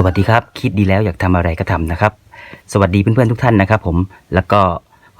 สวัสดีครับ คิดดีแล้วอยากทำอะไรก็ทำนะครับ สวัสดีเพื่อนๆทุกท่านนะครับ ผมแล้วก็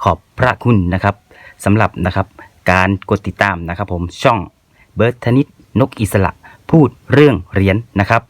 ขอบพระคุณนะครับสำหรับนะครับ การกดติดตามนะครับ ผมช่องเบิร์ตธนิตนกอิสระพูดเรื่องเหรียญนะครับ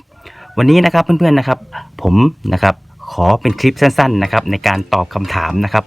วันนี้นะครับเพื่อนๆนะครับ ผมนะครับขอเป็นคลิปสั้น ๆนะครับ ในการตอบคำถามนะครับ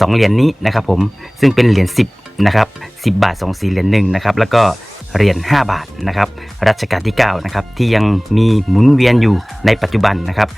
สองเหรียญนี้นะครับ ผมซึ่งเป็นเหรียญ10นะครับ10 บาท2สีเหรียญหนึ่งนะครับ แล้วก็ เหรียญ5บาทนะครับรัชกาลที่9นะครับที่ยังมีหมุนเวียนอยู่ในปัจจุบันนะครับ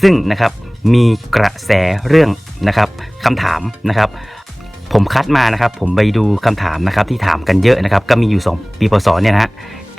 ซึ่งนะครับมีกระแสเรื่องนะครับคำถามนะครับผมคัดมานะครับ ผมไปดูคำถามนะครับที่ถามกันเยอะนะครับ ก็มีอยู่ 2 ปีพศเนี่ยนะฮะ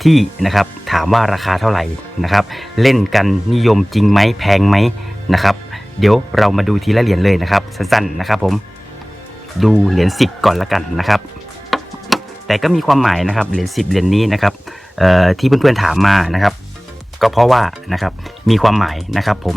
ที่นะครับถามว่าราคาเท่าไหร่นะครับ เล่นกันนิยมจริงไหมแพงไหมนะครับ เดี๋ยวเรามาดูทีละเหรียญเลยนะครับ สั้นๆนะครับ ผมดูเหรียญ10 ก่อนละกันนะครับ แต่ก็มีความหมายนะครับเหรียญ10เหรียญนี้นะครับที่เพื่อนๆถามมานะครับ ก็เพราะว่านะครับมีความหมายนะครับ ผม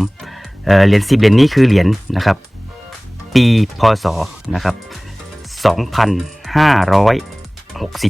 เหรียญ10เหรียญนี้คือเหรียญนะครับ ปีพศนะครับ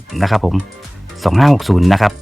2560นะครับผม2560นะครับ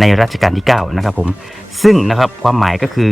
ในรัชกาลที่9นะครับผมซึ่งนะครับความหมายก็คือ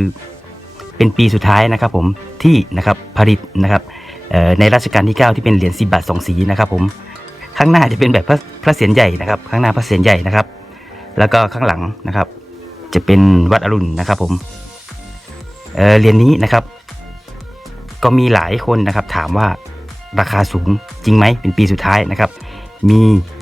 เป็นปีสุดท้ายนะครับผมที่นะครับผลิตนะครับในรัชกาลที่ 9 ที่เป็นเหรียญ10บาท2สีนะครับผม ข้างหน้าจะเป็นแบบพระพระเศียรใหญ่นะครับ ข้างหน้าพระเศียรใหญ่นะครับ แล้วก็ข้างหลังนะครับ จะเป็นวัดอรุณนะครับ ผมเออเหรียญนี้นะครับ ก็มีหลายคนนะครับ ถามว่าราคาสูงจริงไหมเป็นปีสุดท้ายนะครับ มี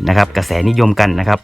นะครับกระแสนิยมกันนะครับ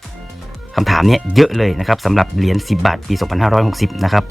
คำถามเนี้ยเยอะเลยนะครับสำหรับเหรียญ10 บาทปี 2560 นะครับ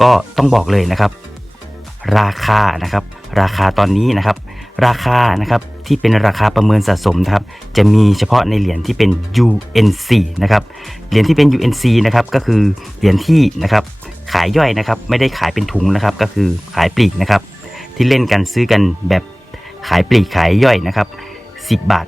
ก็ต้องบอกเลยนะครับ ราคานะครับ ราคาตอนนี้นะครับ ราคานะครับที่เป็นราคาประเมินสะสมนะครับจะมีเฉพาะในเหรียญที่เป็น UNC นะครับเหรียญที่เป็น UNC นะครับก็คือเหรียญที่นะครับขายย่อยนะครับไม่ได้ขายเป็นถุงนะครับก็คือขายปลีกนะครับที่เล่นกันซื้อกันแบบขายปลีกขายย่อยนะครับ10 บาท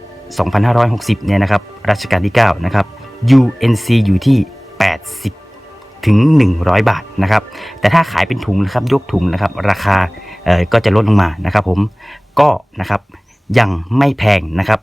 2560 เนี่ยนะครับรัชกาลที่ 9 นะครับ UNC อยู่ที่ 80 ถึง 100 บาทนะครับแต่ถ้าขายเป็นถุงนะครับยกถุงนะครับราคาเอ่อก็จะลดลงมานะครับผม ก็นะครับยังไม่แพงนะครับ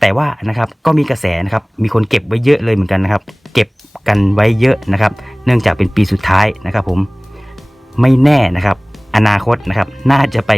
แต่ว่านะครับก็มีกระแสนะครับมีคนเก็บไว้เยอะเลยเหมือนกันนะครับ เก็บกันไว้เยอะนะครับ เนื่องจากเป็นปีสุดท้ายนะครับ ผมไม่แน่นะครับ อนาคตนะครับน่าจะไป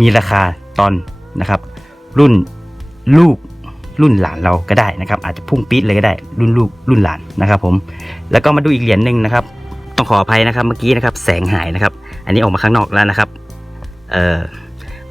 มีราคาตอนนะครับ รุ่นลูกรุ่นหลานเราก็ได้นะครับ อาจจะพุ่งปี๊ดเลยก็ได้ รุ่นลูกรุ่นหลานนะครับ ผมแล้วก็มาดูอีกเหรียญหนึ่งนะครับ ต้องขออภัยนะครับเมื่อกี้นะครับ แสงหายนะครับ อันนี้ออกมาข้างนอกแล้วนะครับ เอ่อ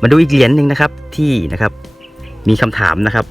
มาดูอีกเหรียญหนึ่งนะครับที่นะครับมีคำถามนะครับ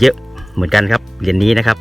เยอะเหมือนกันครับเหรียญนี้นะครับ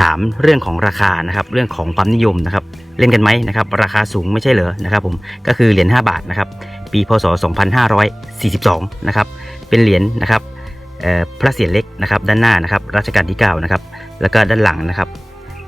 ถามเรื่องของราคานะครับ เรื่องของความนิยมนะครับ เล่นกันไหมนะครับ ราคาสูงไม่ใช่เหรอนะครับ ผมก็คือเหรียญ5บาทนะครับ ปีพศ 2542 นะครับ เป็นเหรียญนะครับพระเศียรเล็กนะครับ ด้านหน้านะครับรัชกาลที่9นะครับแล้วก็ด้านหลังนะครับ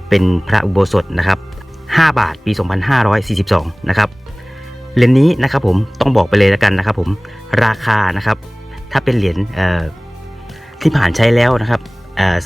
เป็นพระอุโบสถนะครับ 5 บาทปี 2542 นะครับ เหรียญนี้นะครับผมต้องบอกไปเลยแล้วกันนะครับ ผมราคานะครับ ถ้าเป็นเหรียญที่ผ่านใช้แล้วนะครับ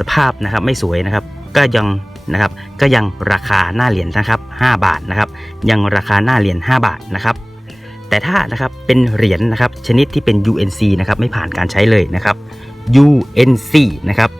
สภาพนะครับไม่สวยนะครับ ก็ยังนะครับก็ยังราคาหน้าเหรียญนะครับ 5 บาทนะครับ ยังราคาหน้าเหรียญ5บาทนะครับ แต่ถ้านะครับเป็นเหรียญนะครับ ชนิดที่เป็น UNC นะครับไม่ผ่านการใช้เลยนะครับ UNC นะครับ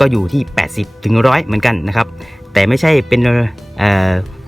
ก็อยู่ที่ 80ถึง100 เหมือนกันนะครับ แต่ไม่ใช่เป็น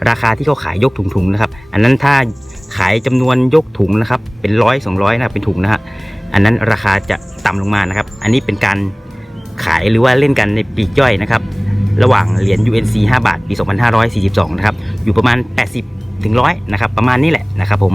ราคาที่เขาขายยกถุงๆนะครับ อันนั้นถ้า ขายจำนวนยกถุงนะครับ เป็นร้อยสองร้อยนะเป็นถุงนะฮะอันนั้นราคาจะต่ำลงมานะครับ อันนี้เป็นการขายหรือว่าเล่นกันในปีกย่อยนะครับ ระหว่างเหรียญ UNC 5 บาท ปี 2542 นะครับ อยู่ประมาณ 80ถึง100 นะครับ ประมาณนี้แหละนะครับผม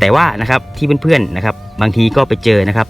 แต่ว่านะครับที่เพื่อนๆนะครับ บางทีก็ไปเจอนะครับ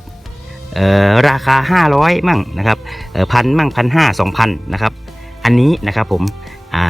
ราคา 500 มั่งนะครับพันมั่งพันห้าสองพันนะครับ อันนี้นะครับผมอา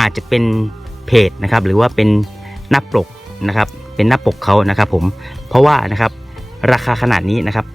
อาจจะเป็นเพจนะครับ หรือว่าเป็นหน้าปก นะครับเป็นหน้าปกเขานะครับผมเพราะว่านะครับราคาขนาดนี้นะครับ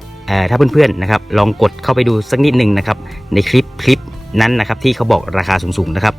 ถ้าเพื่อนๆนะครับลองกดเข้าไปดูสักนิดหนึ่งนะครับในคลิปคลิปนั้นนะครับที่เขาบอกราคาสูงๆนะครับ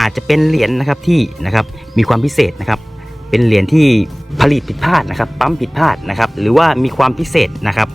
อาจจะเป็นเหรียญนะครับที่นะครับมีความพิเศษนะครับเป็นเหรียญที่ผลิตผิดพลาดนะครับปั๊มผิดพลาดนะครับหรือว่ามีความพิเศษนะครับ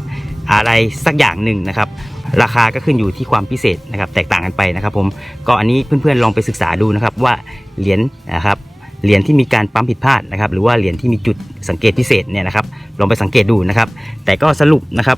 อะไรสักอย่างหนึ่งนะครับราคาก็ขึ้นอยู่ที่ความพิเศษนะครับแตกต่างกันไปนะครับผมก็อันนี้เพื่อนๆลองไปศึกษาดูนะครับว่าเหรียญนะครับ เหรียญที่มีการปั๊มผิดพลาดนะครับ หรือว่าเหรียญที่มีจุดสังเกตพิเศษเนี่ยนะครับ ลองไปสังเกตดูนะครับ แต่ก็สรุปนะครับ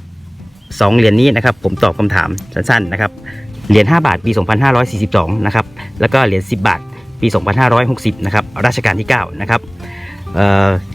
สองเหรียญนี้นะครับ ผมตอบคำถามสั้นๆนะครับ เหรียญ5บาทปี 2542 นะครับ แล้วก็เหรียญ10 บาทปี 2560 นะครับ รัชกาลที่ 9 นะครับ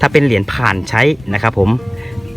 ถ้าเป็นเหรียญผ่านใช้นะครับ ผม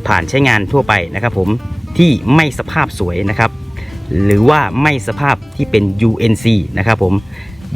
ผ่านใช้งานทั่วไปนะครับ ผมที่ไม่สภาพสวยนะครับ หรือว่าไม่สภาพที่เป็น UNC นะครับ ผม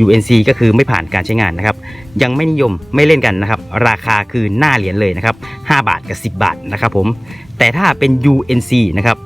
UNC ก็คือไม่ผ่านการใช้งานนะครับ ยังไม่นิยมไม่เล่นกันนะครับ ราคาคือหน้าเหรียญเลยนะครับ 5 บาทกับ 10 บาทนะครับผม แต่ถ้าเป็น UNC นะครับ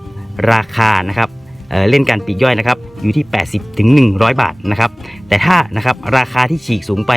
ราคานะครับเเล่นกันปลีกย่อยนะครับอยู่ที่ 80ถึง100 บาทนะครับ แต่ถ้านะครับราคาที่ฉีกสูงไป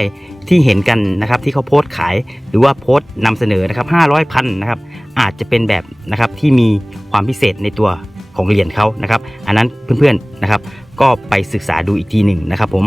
ที่เห็นกันนะครับที่เขาโพสต์ขายหรือว่าโพสต์นำเสนอนะครับ500พันนะครับอาจจะเป็นแบบนะครับที่มีความพิเศษในตัวของเหรียญเขานะครับ อันนั้นเพื่อนๆนะครับ ก็ไปศึกษาดูอีกทีหนึ่งนะครับผม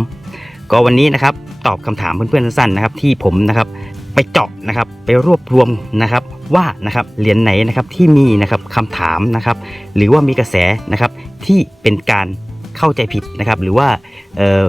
ก็วันนี้นะครับตอบคำถามเพื่อนๆสั้นๆนะครับที่ผมนะครับไปเจาะนะครับไปรวบรวมนะครับว่านะครับเหรียญไหนนะครับที่มีนะครับคำถามนะครับ หรือว่ามีกระแสนะครับที่เป็นการเข้าใจผิดนะครับ หรือว่าเออ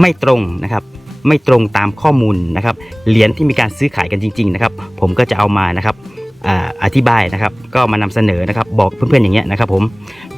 ไม่ตรงนะครับ ไม่ตรงตามข้อมูลนะครับเหรียญที่มีการซื้อขายกันจริง ๆ นะครับ ผมก็จะเอามานะครับอ่าอธิบายนะครับ ก็มานำเสนอนะครับ บอกเพื่อนๆอย่างเงี้ยนะครับ ผม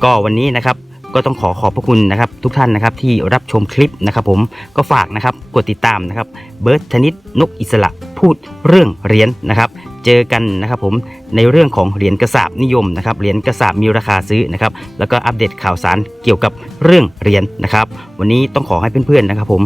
ก็วันนี้นะครับ ก็ต้องขอขอบพระคุณนะครับ ทุกท่านนะครับที่รับชมคลิปนะครับ ผมก็ฝากนะครับกดติดตามนะครับเบิร์ตธนิตนกอิสระพูดเรื่องเหรียญนะครับ เจอกันนะครับผมในเรื่องของเหรียญกระสาบนิยมนะครับเหรียญกระสาบมีราคาซื้อนะครับ แล้วก็อัปเดตข่าวสารเกี่ยวกับเรื่องเหรียญนะครับ วันนี้ต้องขอให้เพื่อนๆนะครับ ผม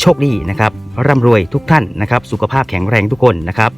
โชคดีนะครับร่ำรวยทุกท่านนะครับ สุขภาพแข็งแรงทุกคนนะครับ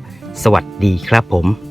สวัสดีครับผม